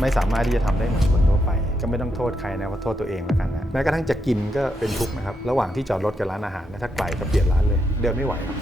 ไม่สามารถที่จะทำได้เหมือนคนทั่วไป ก็ไม่ต้องโทษใครนะว่าโทษตัวเองแล้วกันนะแม้กระทั่งจะกินก็เป็นทุกข์นะครับระหว่างที่จอดรถกับร้านอาหารนะถ้าไกลก็เปลี่ยนร้านเลย เดินไม่ไหวครับ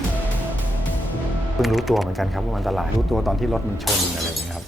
เพิ่งรู้ตัวเหมือนกันครับว่ามันอันตรายรู้ตัวตอนที่รถมันชนอะไรอย่างเงี้ครับ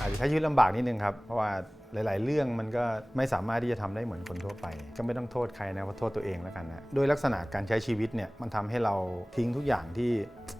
อาจจะใช้ชีวิตลำบากนิดนึงครับ เพราะว่า หลาย ๆ เรื่องมันก็ไม่สามารถที่จะทำได้เหมือนคนทั่วไป ก็ไม่ต้องโทษใครนะว่าโทษตัวเองแล้วกันนะโดยลักษณะการใช้ชีวิตเนี่ยมันทำให้เราทิ้งทุกอย่างที่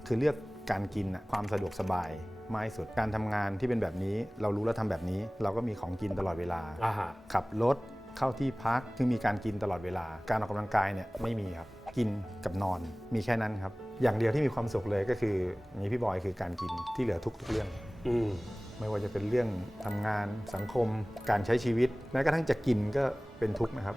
คือเลือกการกินน่ะความสะดวกสบายมากที่สุดการทำงานที่เป็นแบบนี้ เรารู้แล้วทำแบบนี้ เราก็มีของกินตลอดเวลาอ่าฮะขับรถเข้าที่พักคือมีการกินตลอดเวลา การออกกำลังกายเนี่ยไม่มีครับกินกับนอนมีแค่นั้นครับ อย่างเดียวที่มีความสุขเลยก็คืออย่างนี้พี่บอยคือการกินที่เหลือทุกทุกๆเรื่อง อืม ไม่ว่าจะเป็นเรื่องทำงานสังคม การใช้ชีวิตแม้กระทั่งจะกินก็เป็นทุกข์นะครับ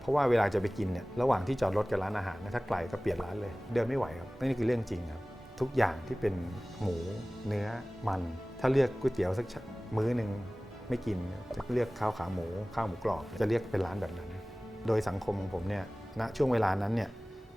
เพราะว่าเวลาจะไปกินเนี่ยระหว่างที่จอดรถกับร้านอาหารนะถ้าไกลก็เปลี่ยนร้านเลย เดินไม่ไหวครับนี่คือเรื่องจริงครับ ทุกอย่างที่เป็นหมูเนื้อมัน ถ้าเลือกก๋วยเตี๋ยวสักมื้อหนึ่งไม่กินจะเลือกข้าวขาหมูข้าวหมูกรอบจะเรียกเป็นร้านแบบนั้น โดยสังคมของผมเนี่ยณช่วงเวลานั้นเนี่ย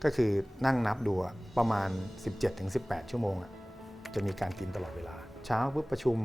ก็คือนั่งนับดูประมาณ 17-18 ชั่วโมงจะมีการกินตลอดเวลา เช้าปุ๊บประชุม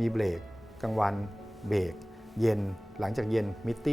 มีเบรกกลางวันเบรกเย็นหลังจากเย็นมิ팅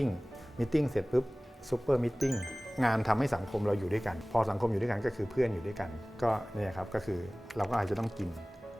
มิ팅เสร็จปุ๊บซูเปอร์มิ팅งานทำให้สังคมเราอยู่ด้วยกัน พอสังคมอยู่ด้วยกันก็คือเพื่อนอยู่ด้วยกัน ก็เนี่ยครับก็คือเราก็อาจจะต้องกิน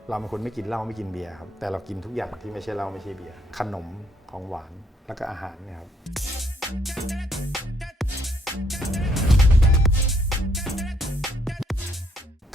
เราเป็นคนไม่กินเหล้าไม่กินเบียร์ครับแต่เรากินทุกอย่างที่ไม่ใช่เหล้าไม่ใช่เบียร์ขนมของหวานแล้วก็อาหารเนี่ยครับ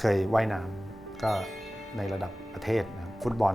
เคยว่ายน้ำก็ในระดับประเทศนะครับฟุตบอล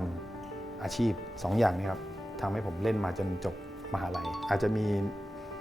อาชีพ 2 อย่างนี้ครับทำให้ผมเล่นมาจนจบมหาลัย อาจจะมี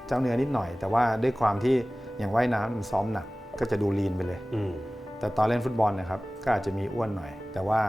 เจ้าเนื้อนิดหน่อย แต่ว่าด้วยความที่อย่างว่ายน้ำมันซ้อมหนักก็จะดูลีนไปเลยอืมแต่ตอนเล่นฟุตบอลนะครับ ก็อาจจะมีอ้วนหน่อย แต่ว่า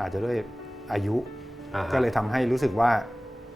อาจจะด้วยอายุอ่าฮะก็เลยทำให้รู้สึกว่า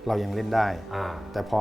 เรายังเล่นได้อ่าแต่พอ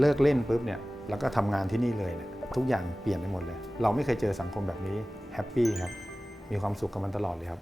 เลิกเล่นปุ๊บเนี่ยแล้วก็ทำงานที่นี่เลยเนี่ยทุกอย่างเปลี่ยนไปหมดเลย เราไม่เคยเจอสังคมแบบนี้แฮปปี้ครับ มีความสุขกับมันตลอดเลยครับ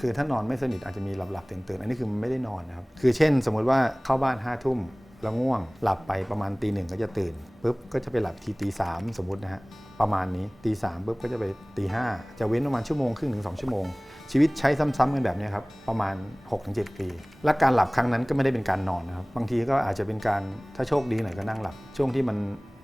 คือถ้านอนไม่สนิทอาจจะมีหลับหลับๆตื่นตื่นๆ อันนี้คือมันไม่ได้นอนนะครับ คือเช่น สมมุติว่าเข้าบ้านห้าทุ่มแล้วง่วงหลับไปประมาณตีหนึ่งก็จะตื่นปุ๊บก็จะไปหลับทีตีสามสมมตินะฮะประมาณนี้ตีสามปุ๊บก็จะไปตีห้าจะเว้นประมาณชั่วโมงครึ่งถึงสองชั่วโมง ชีวิตใช้ซ้ำๆกันแบบเนี้ยครับประมาณ 6-7 ปี และการหลับครั้งนั้นก็ไม่ได้เป็นการนอนนะครับบางทีก็อาจจะเป็นการถ้าโชคดีหน่อยก็นั่งหลับ ช่วงที่มัน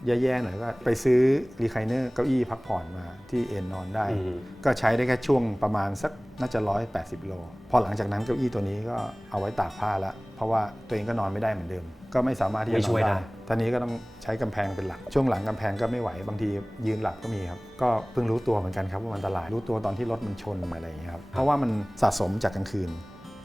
แย่ๆหน่อยก็ไปซื้อรีไคลเนอร์เก้าอี้พักผ่อนมาที่เอนนอนได้อืมก็ใช้ได้แค่ช่วงประมาณสัก น่าจะ 180โล พอหลังจากนั้นเก้าอี้ตัวนี้ก็เอาไว้ตากผ้าแล้วเพราะว่าตัวเองก็นอนไม่ได้เหมือนเดิม ก็ไม่สามารถที่จะไม่นช่อวยนได้ได้ตอนนี้ก็ต้องใช้กำแพงเป็นหลัก ช่วงหลังกำแพงก็ไม่ไหว บางทียืนหลับก็มีครับ ก็เพิ่งรู้ตัวเหมือนกันครับว่ามันอันตราย รู้ตัวตอนที่รถมันชนอะไรอย่างเงี้ยครับ เพราะว่ามันสะสมจากกลางคืน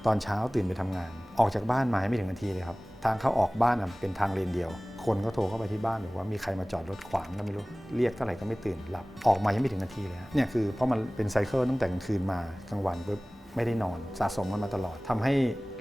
ตอนเช้าตื่นไปทำงาน ออกจากบ้านมาไม่ถึงนาทีเลยครับ ทางเข้าออกบ้านอะเป็นทางเลนเดียว คนก็โทรเข้าไปที่บ้านบอว่ามีใครมาจอดรถขวางก็ไม่รู้ เรียกเท่าไหร่ก็ไม่ตื่นหลับออกมายังไม่ถึงนาทีเลยเนี่ยคือเพราะมันเป็นไซเคิลตั้งแต่กลางคืนมากลางวันปุ๊บไม่ได้นอนสะสมมันมาตลอดทำให้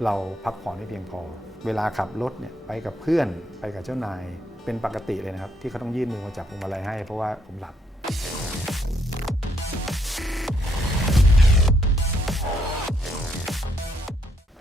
เราพักผ่อนไม่เพียงพอ เวลาขับรถเนี่ยไปกับเพื่อนไปกับเจ้านายเป็นปกติเลยนะครับ ที่เขาต้องยื่นมือมาจับพวงมาลัยให้ เพราะว่าผมหลับ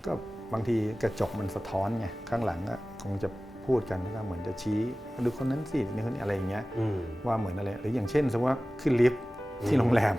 ก็บางทีกระจกมันสะท้อนไงข้างหลังก็คงจะ พูดกันแล้วก็เหมือนจะชี้ดูคนนั้นสินี่คนนี้อะไรอย่างเงี้ยอืมว่าเหมือนอะไรหรืออย่างเช่นสมมติว่าขึ้นลิฟต์ที่อืมโรงแรม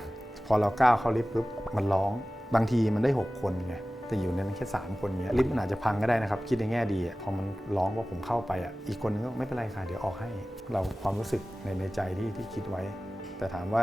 พอเราก้าวเข้าลิฟต์ปุ๊บมันร้องบางทีมันได้ 6 คนไงแต่อยู่ในนั้นแค่ 3 คนเงี้ยลิฟต์มันอาจจะพังก็ได้นะครับ คิดในแง่ดีอะพอมันร้องว่าผมเข้าไปอะอีกคนนึงก็ไม่เป็นไรค่ะเดี๋ยวออกให้เราความรู้สึกในในใจที่ที่คิดไว้ แต่ถามว่า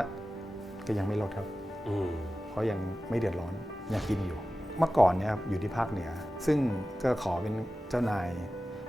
ก็ยังไม่ลดครับอืมเพราะยังไม่เดือดร้อนยังกินอยู่ เมื่อก่อนเนี่ยครับอยู่ที่ภาคเหนือ ซึ่งก็ขอเป็นเจ้านาย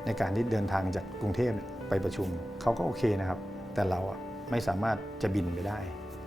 ในการที่เดินทางจากกรุงเทพเนี่ยไปประชุมเขาก็โอเคนะครับ แต่เราอะไม่สามารถจะบินไปได้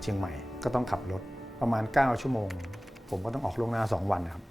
เชียงใหม่ก็ต้องขับรถประมาณ 9 ชั่วโมง ผมก็ต้องออกล่วงหน้า 2 วันนะครับ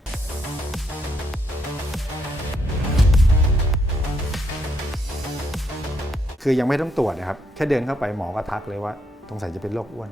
คือยังไม่ต้องตรวจนะครับ แค่เดินเข้าไปหมอก็ทักเลยว่าสงสัยจะเป็นโรคอ้วน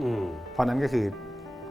อืมเพราะนั้นก็คือ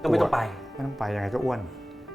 ก็ไม่ต้องไปไม่ต้องไปยังไงก็อ้วน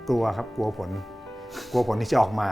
กลัวครับกลัวผล กลัวผลที่จะออกมา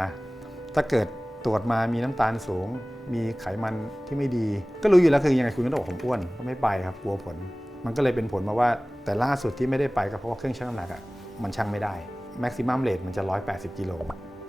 ถ้าเกิด ตรวจมามีน้ำตาลสูง มีไขมันที่ไม่ดี ก็รู้อยู่แล้วคือยังไงคุณก็ต้องบอกผมอ้วนก็ไม่ไปครับกลัวผล มันก็เลยเป็นผลมาว่าแต่ล่าสุดที่ไม่ได้ไปก็เพราะว่าเครื่องชั่งน้ำหนักอะมันชั่งไม่ได้แม็กซิมัมเลทมันจะ 180กิโล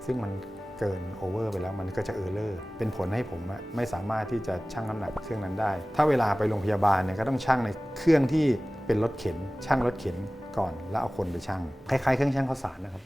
ซึ่งมันเกินโอเวอร์ไปแล้วมันก็จะเออร์เลอร์เป็นผลให้ผมไม่สามารถที่จะชั่งน้ำหนักเครื่องนั้นได้ ถ้าเวลาไปโรงพยาบาลเนี่ยก็ต้องชั่งในเครื่องที่เป็นรถเข็นชั่งรถเข็นก่อนแล้วเอาคนไปชั่งคล้ายๆเครื่องชั่งข้าวสารนะครับ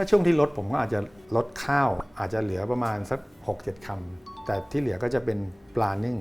ถ้าช่วงที่ลดผมก็อาจจะลดข้าว อาจจะเหลือประมาณสัก 6-7คำแต่ที่เหลือก็จะเป็นปลานึ่ง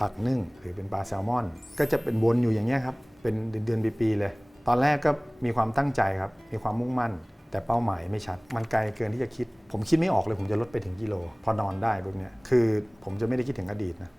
ผักนึ่ง หรือเป็นปลาแซลมอน ก็จะเป็นวนอยู่อย่างเงี้ยครับ เป็นเดือนๆปีๆเลย ตอนแรกก็มีความตั้งใจครับ มีความมุ่งมั่น แต่เป้าหมายไม่ชัด มันไกลเกินที่จะคิด ผมคิดไม่ออกเลย ผมจะลดไปถึงกิโล พอนอนได้ปุ๊บเนี้ยคือผมจะไม่ได้คิดถึงอดีตนะ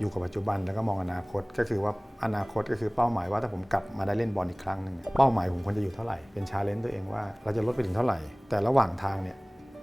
อยู่กับปัจจุบันแล้วก็มองอนาคต ก็คือว่าอนาคตก็คือเป้าหมายว่าถ้าผมกลับมาได้เล่นบอลอีกครั้งหนึ่งเป้าหมายผมควรจะอยู่เท่าไหร่ เป็นชาเลนจ์ตัวเองว่าเราจะลดไปถึงเท่าไหร่ แต่ระหว่างทางเนี่ย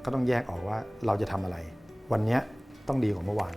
ก็ต้องแยกออกว่าเราจะทำอะไร วันนี้ต้องดีกว่าเมื่อวาน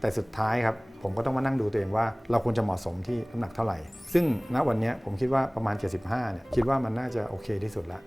แต่สุดท้ายครับผมก็ต้องมานั่งดูตัวเองว่าเราควรจะเหมาะสมที่น้ำหนักเท่าไหร่ ซึ่งณวันนี้ผมคิดว่าประมาณ 75เนี่ยคิดว่ามันน่าจะโอเคที่สุดละ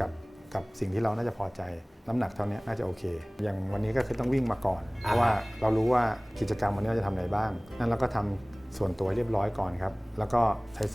กับกับสิ่งที่เราน่าจะพอใจ น้ำหนักเท่านี้น่าจะโอเค อย่างวันนี้ก็คือต้องวิ่งมาก่อน เพราะว่าเรารู้ว่ากิจกรรมวันนี้เราจะทำอะไรบ้าง นั่นเราก็ทำส่วนตัวเรียบร้อยก่อนครับ แล้วก็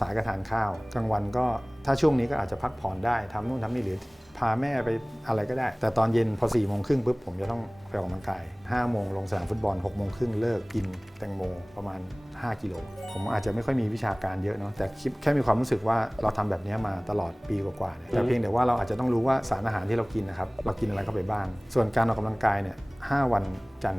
สายๆก็ทานข้าว กลางวันก็ถ้าช่วงนี้ก็อาจจะพักผ่อนได้ทำนู่นทำนี่หรือ พาแม่ไปอะไรก็ได้ แต่ตอนเย็นพอ4ี่โมงครึ่งปุ๊บผมจะต้องไปออกกำลังกาย5โมงลงสนามฟุตบอล6โมงครึ่งเลิกกินแตงโมประมาณ 5 กิโล ผมอาจจะไม่ค่อยมีวิชาการเยอะเนาะแต่คิดแค่มีความรู้สึกว่าเราทำแบบนี้มาตลอดปีกว่าๆเนี่ยแต่เพียงแต่ว่าเราอาจจะต้องรู้ว่าสารอาหารที่เรากินนะครับเรากินอะไรเข้าไปบ้าง ส่วนการออกกำลังกายเนี่ย5วันจันทร์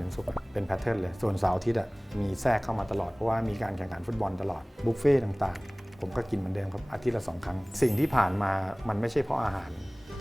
ถึงศุกร์อะเป็นแพทเทิร์นเลยส่วนเสาร์อาทิตย์อะมีแทรกเข้ามาตลอดเพราะว่ามีการแข่งขันฟุตบอลตลอดบุฟเฟ่ต์ต่างๆ ผมก็กินเหมือนเดิมครับอาทิตย์ละสองครั้ง สิ่งที่ผ่านมามันไม่ใช่เพราะอาหาร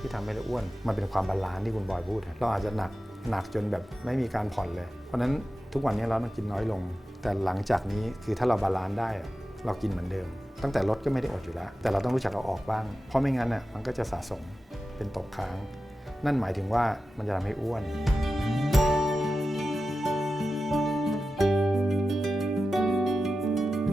ที่ทำให้เราอ้วน มันเป็นความบาลานซ์ที่คุณบอยพูด เราอาจจะหนักหนักจนแบบไม่มีการผ่อนเลย เพราะฉะนั้นทุกวันนี้เราต้องกินน้อยลง แต่หลังจากนี้คือถ้าเราบาลานซ์ได้เรากินเหมือนเดิม ตั้งแต่ลดก็ไม่ได้อดอยู่แล้ว แต่เราต้องรู้จักเอาออกบ้าง เพราะไม่งั้นน่ะมันก็จะสะสมเป็นตกค้าง นั่นหมายถึงว่ามันจะทำให้อ้วน